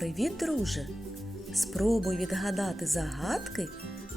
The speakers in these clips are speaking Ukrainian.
Привіт, друже! Спробуй відгадати загадки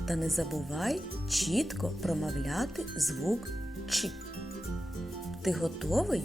та не забувай чітко промовляти звук Ч. Ти готовий?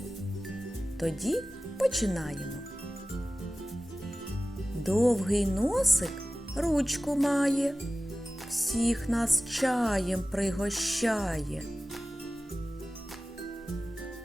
Тоді починаємо. Довгий носик ручку має, всіх нас чаєм пригощає.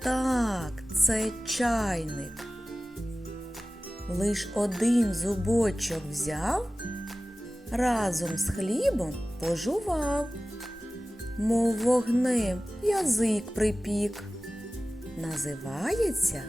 Так, це чайник. Лиш один зубочок взяв, разом з хлібом пожував, мов вогнем язик припік. Називається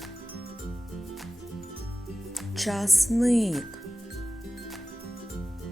часник.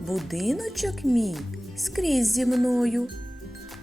Будиночок мій скрізь зі мною.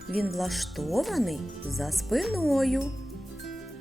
Він влаштований за спиною.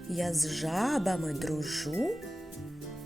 Я з жабами дружу,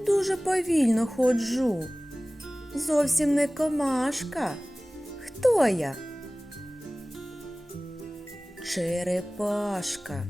дуже повільно ходжу. Зовсім не комашка. Хто я? Черепашка.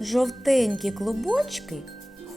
Жовтенькі клубочки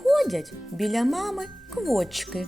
ходять біля мами квочки.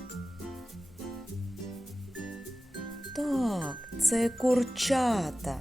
Так, це курчата.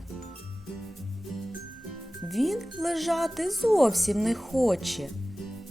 Він лежати зовсім не хоче.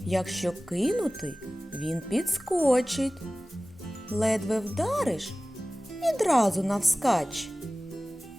Якщо кинути, він підскочить. Ледве вдариш відразу навскач.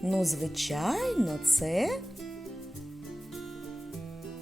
Ну, звичайно, це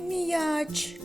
м'яч.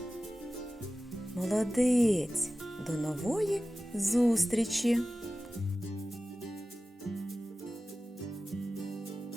Молодець. До нової зустрічі!